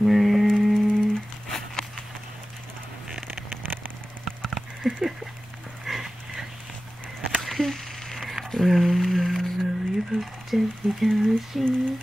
Man. roll, roll, roll your boat gently down the stream.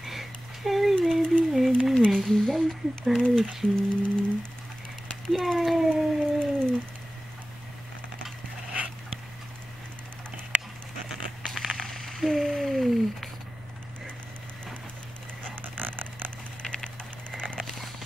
Merry, merry, merry, merry, life is but a dream. Yay! Yay!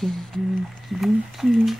Binky, Binky,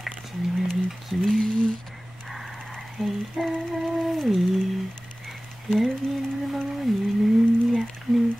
Binky, I love you. I love you in the morning and in the afternoon.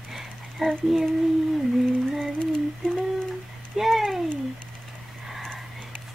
I love you in the evening, I love the moon. Yay!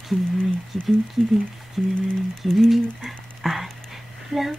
Binky, Binky, Binky, Binky, Binky, I love